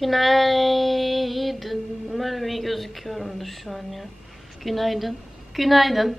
Günaydın. Umarım iyi gözüküyorumdur şu an ya. Günaydın. Günaydın.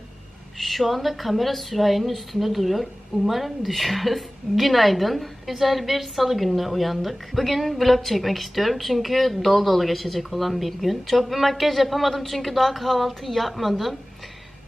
Şu anda kamera sürahinin üstünde duruyor. Umarım düşmez. Günaydın. Güzel bir salı gününe uyandık. Bugün vlog çekmek istiyorum çünkü dolu dolu geçecek olan bir gün. Çok bir makyaj yapamadım çünkü daha kahvaltı yapmadım.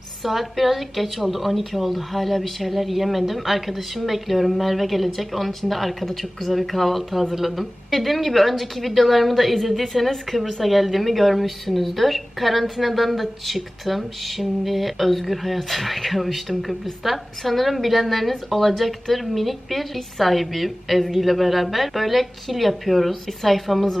Saat birazcık geç oldu. 12 oldu. Hala bir şeyler yemedim. Arkadaşımı bekliyorum. Merve gelecek. Onun için de arkada çok güzel bir kahvaltı hazırladım. Dediğim gibi önceki videolarımı da izlediyseniz Kıbrıs'a geldiğimi görmüşsünüzdür. Karantinadan da çıktım. Şimdi özgür hayatıma kavuştum Kıbrıs'ta. Sanırım bilenleriniz olacaktır. Minik bir iş sahibiyim Ezgi ile beraber. Böyle kil yapıyoruz. Bir sayfamız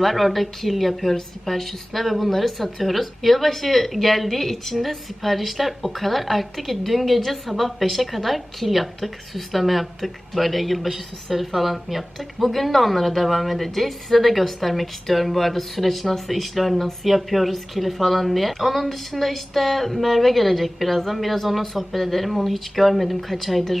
var. Orada kil yapıyoruz sipariş üstüne ve bunları satıyoruz. Yılbaşı geldiği için de siparişler o kadar arttı ki dün gece sabah 5'e kadar kil yaptık. Süsleme yaptık. Böyle yılbaşı süsleri falan yaptık. Bugün de onlara devam edeceğiz. Size de göstermek istiyorum bu arada süreç nasıl işliyor, nasıl yapıyoruz kili falan diye. Onun dışında işte Merve gelecek birazdan. Biraz onunla sohbet ederim. Onu hiç görmedim kaç aydır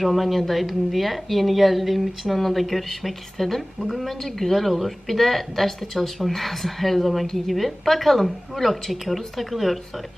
Romanya'daydım diye. Yeni geldiğim için onunla da görüşmek istedim. Bugün bence güzel olur. Bir de derste çalışmam lazım her zamanki gibi. Bakalım. Vlog çekiyoruz, takılıyoruz öyle.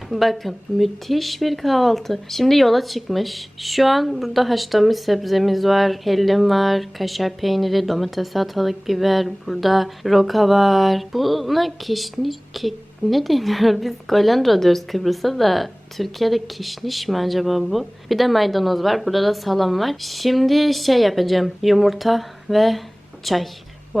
Bakın müthiş bir kahvaltı. Şimdi yola çıkmış. Şu an burada haşlanmış sebzemiz var. Hellim var. Kaşar peyniri, domates, salatalık, biber. Burada roka var. Buna kişniş kek ne deniyor? Biz Golendro diyoruz Kıbrıs'a da. Türkiye'de kişniş mi acaba bu? Bir de maydanoz var. Burada da salam var. Şimdi şey yapacağım. Yumurta ve çay. Bu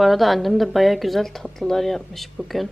arada annem de baya güzel tatlılar yapmış bugün.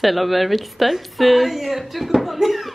Selam vermek ister misin? Hayır, çok utanıyorum.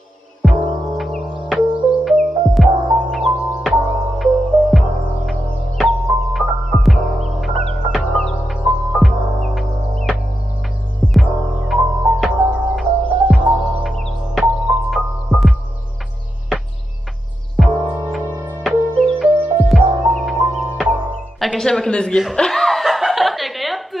Arkadaşlar bakın Ezgi. Şaka yaptım.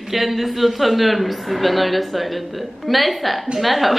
Kendisi utanıyormuş sizden öyle söyledi. Neyse merhaba.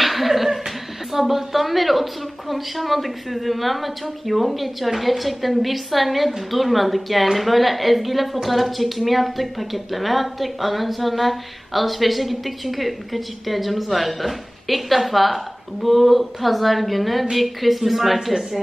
Sabahtan beri oturup konuşamadık sizinle ama çok yoğun geçiyor. Gerçekten bir saniye durmadık yani. Böyle Ezgi ile fotoğraf çekimi yaptık, paketleme yaptık. Ondan sonra alışverişe gittik çünkü birkaç ihtiyacımız vardı. İlk defa bu pazar günü bir Christmas market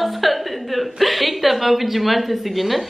Pazar dedim. İlk defa bu cumartesi günü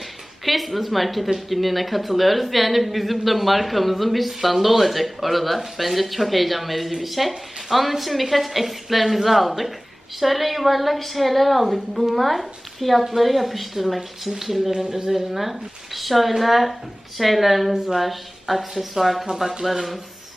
Christmas market etkinliğine katılıyoruz. Yani bizim de markamızın bir standı olacak orada. Bence çok heyecan verici bir şey. Onun için birkaç eksiklerimizi aldık. Şöyle yuvarlak şeyler aldık. Bunlar fiyatları yapıştırmak için killerin üzerine. Şöyle şeylerimiz var. Aksesuar tabaklarımız.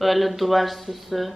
Böyle duvar süsü.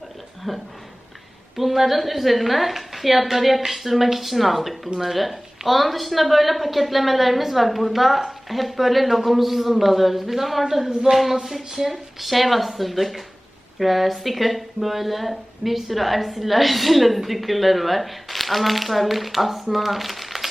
Böyle. Bunların üzerine fiyatları yapıştırmak için aldık bunları. Onun dışında böyle paketlemelerimiz var. Burada hep böyle logomuzu zımbalıyoruz. Biz ama orada hızlı olması için şey bastırdık. Ee, sticker. Böyle bir sürü arsilla arsilla stickerları var. Anahtarlık asma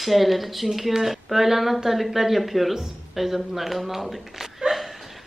şeyleri. Çünkü böyle anahtarlıklar yapıyoruz. O yüzden bunlardan aldık.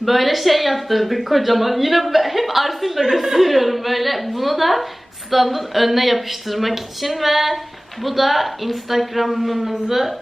Böyle şey yaptırdık kocaman. Yine hep arsilde gösteriyorum böyle. Bunu da standın önüne yapıştırmak için ve bu da Instagram'ımızı,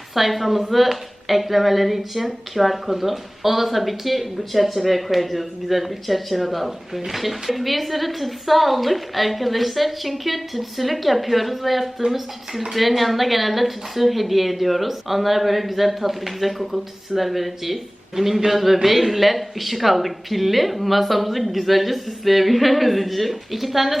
sayfamızı eklemeleri için QR kodu. Onu da tabii ki bu çerçeveye koyacağız. Güzel bir çerçeve de aldık bunun için. Bir sürü tütsü aldık arkadaşlar. Çünkü tütsülük yapıyoruz ve yaptığımız tütsülüklerin yanında genelde tütsü hediye ediyoruz. Onlara böyle güzel tatlı, güzel kokulu tütsüler vereceğiz. Benim göz bebeği led ışık aldık pilli. Masamızı güzelce süsleyebilmemiz için. İki tane de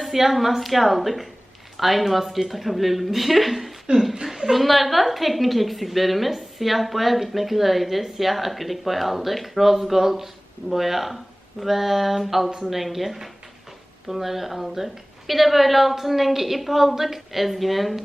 siyah maske aldık. Aynı maskeyi takabilelim diye. Bunlardan teknik eksiklerimiz. Siyah boya bitmek üzereydi. Siyah akrilik boya aldık. Rose gold boya ve altın rengi. Bunları aldık. Bir de böyle altın rengi ip aldık. Ezgi'nin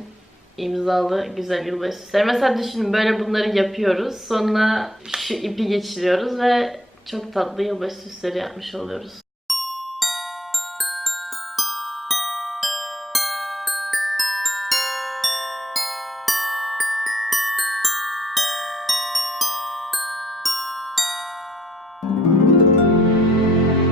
imzalı güzel yılbaşı süsleri. Mesela düşünün böyle bunları yapıyoruz. Sonra şu ipi geçiriyoruz ve çok tatlı yılbaşı süsleri yapmış oluyoruz.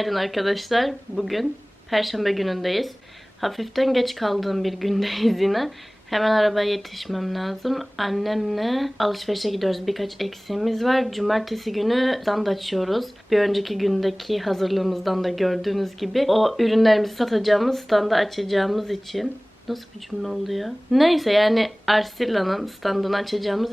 Günaydın arkadaşlar. Bugün Perşembe günündeyiz. Hafiften geç kaldığım bir gündeyiz yine. Hemen arabaya yetişmem lazım. Annemle alışverişe gidiyoruz. Birkaç eksiğimiz var. Cumartesi günü stand açıyoruz. Bir önceki gündeki hazırlığımızdan da gördüğünüz gibi. O ürünlerimizi satacağımız standa açacağımız için Nasıl bir cümle oldu ya? Neyse yani Arsila'nın standını açacağımız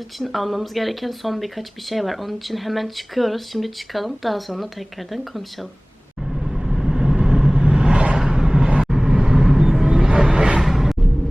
için almamız gereken son birkaç bir şey var. Onun için hemen çıkıyoruz. Şimdi çıkalım. Daha sonra tekrardan konuşalım.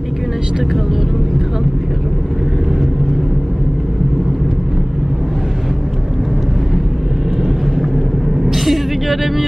Bir güneşte kalıyorum, bir kalmıyorum.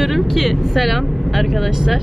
Göremiyorum ki. Selam arkadaşlar.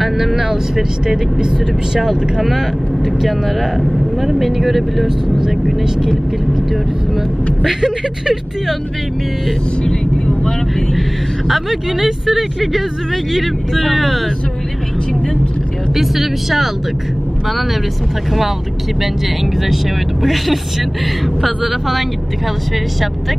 Annemle alışverişteydik. Bir sürü bir şey aldık ama dükkanlara. Umarım beni görebiliyorsunuz. Ya. Güneş gelip gelip gidiyor yüzüme. ne dürtüyorsun beni? Sürekli umarım beni görüyorsun. Ama güneş sürekli gözüme girip duruyor. Söyleme içinden tut ya. Bir sürü bir şey aldık. Bana nevresim takımı aldık ki bence en güzel şey oydu bugün için. Pazara falan gittik, alışveriş yaptık.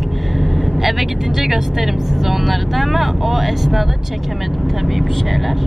Eve gidince gösteririm size onları da ama o esnada çekemedim tabii bir şeyler.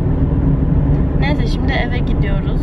Neyse şimdi eve gidiyoruz.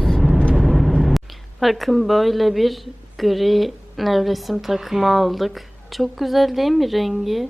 Bakın böyle bir gri nevresim takımı aldık. Çok güzel değil mi rengi?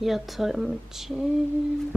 Yatağım için.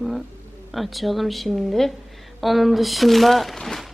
Bunu açalım şimdi. Onun dışında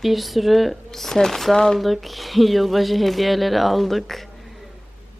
bir sürü sebze aldık. Yılbaşı hediyeleri aldık.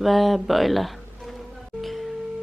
Ve böyle.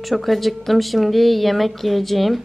Çok acıktım. Şimdi yemek yiyeceğim.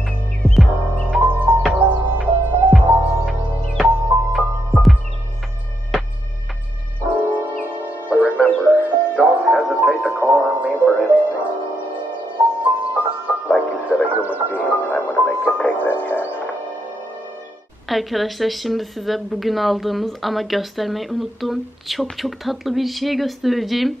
Arkadaşlar şimdi size bugün aldığımız ama göstermeyi unuttuğum çok çok tatlı bir şey göstereceğim.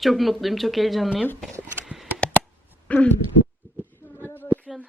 Çok mutluyum, çok heyecanlıyım. Şunlara bakın.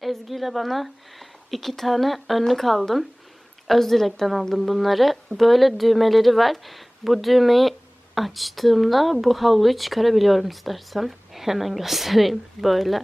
Ezgi ile bana iki tane önlük aldım. Özdilek'ten aldım bunları. Böyle düğmeleri var. Bu düğmeyi açtığımda bu havluyu çıkarabiliyorum istersen. Hemen göstereyim. Böyle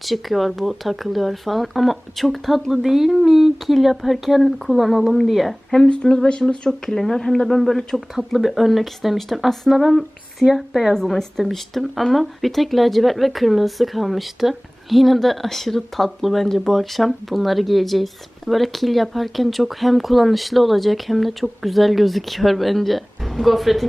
çıkıyor bu takılıyor falan ama çok tatlı değil mi kil yaparken kullanalım diye. Hem üstümüz başımız çok kirleniyor hem de ben böyle çok tatlı bir önlük istemiştim. Aslında ben siyah beyazını istemiştim ama bir tek lacivert ve kırmızısı kalmıştı. Yine de aşırı tatlı bence bu akşam. Bunları giyeceğiz. Böyle kil yaparken çok hem kullanışlı olacak hem de çok güzel gözüküyor bence. Gofreti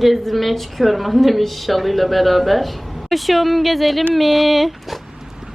gezdirmeye çıkıyorum annemin şalıyla beraber. Kuşum gezelim mi?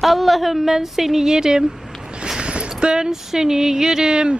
Allah'ım ben seni yerim. Ben seni yerim.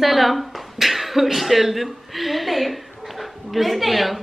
Selam. Hoş geldin. Neredeyim? Gözükmüyor.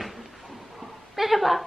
Merhaba.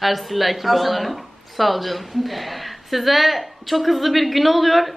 Ersilla ekibi sana. olarak. Sağ ol canım. Size çok hızlı bir gün oluyor.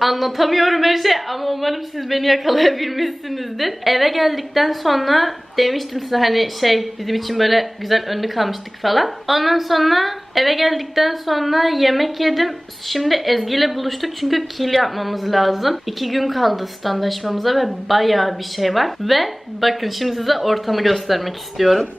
Anlatamıyorum her şey ama umarım siz beni yakalayabilmişsinizdir. Eve geldikten sonra demiştim size hani şey bizim için böyle güzel önlük almıştık falan. Ondan sonra eve geldikten sonra yemek yedim. Şimdi Ezgi ile buluştuk çünkü kil yapmamız lazım. İki gün kaldı standlaşmamıza ve bayağı bir şey var. Ve bakın şimdi size ortamı göstermek istiyorum.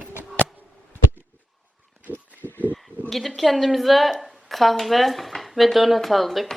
Gidip kendimize kahve ve donut aldık.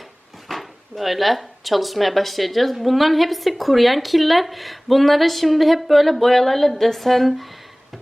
Böyle çalışmaya başlayacağız. Bunların hepsi kuruyan killer. Bunlara şimdi hep böyle boyalarla desen,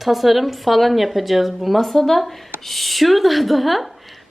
tasarım falan yapacağız bu masada. Şurada da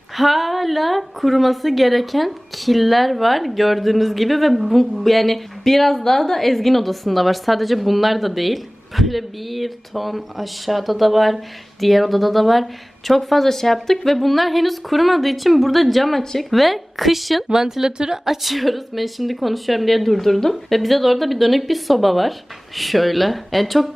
hala kuruması gereken killer var gördüğünüz gibi ve bu yani biraz daha da Ezgin odasında var. Sadece bunlar da değil. Böyle bir ton aşağıda da var. Diğer odada da var. Çok fazla şey yaptık ve bunlar henüz kurumadığı için burada cam açık ve kışın ventilatörü açıyoruz. Ben şimdi konuşuyorum diye durdurdum. Ve bize doğru da bir dönük bir soba var. Şöyle. Yani çok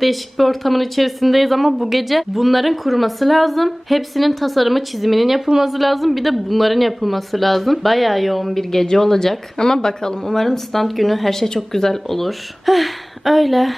değişik bir ortamın içerisindeyiz ama bu gece bunların kuruması lazım. Hepsinin tasarımı çiziminin yapılması lazım. Bir de bunların yapılması lazım. Bayağı yoğun bir gece olacak. Ama bakalım umarım stand günü her şey çok güzel olur. Öyle.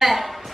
Günaydın.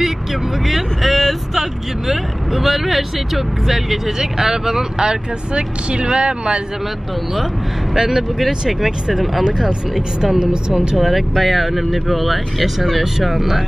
Büyük gün bugün e, stand günü. Umarım her şey çok güzel geçecek. Arabanın arkası kil ve malzeme dolu. Ben de bugünü çekmek istedim. Anı kalsın ilk standımız sonuç olarak bayağı önemli bir olay yaşanıyor şu anda.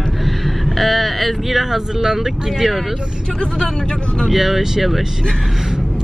E, Ezgi ile hazırlandık gidiyoruz. Çok, çok hızlı döndüm, çok hızlı döndüm. Yavaş yavaş.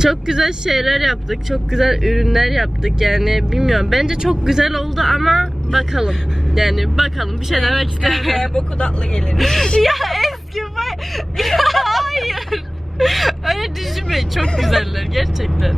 Çok güzel şeyler yaptık. Çok güzel ürünler yaptık. Yani bilmiyorum. Bence çok güzel oldu ama bakalım. Yani bakalım. Bir şey demek istemiyorum. Boku tatlı gelir. ya eski bay... Ya hayır. Öyle düşünmeyin. Çok güzeller gerçekten.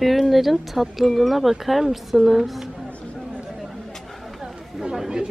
Ürünlerin tatlılığına bakar mısınız?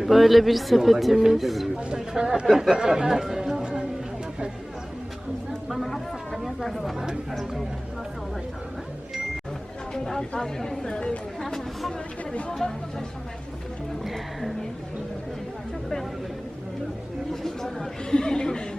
Böyle bir sepetimiz.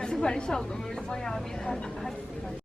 Sipariş aldım öyle bayağı bir her, her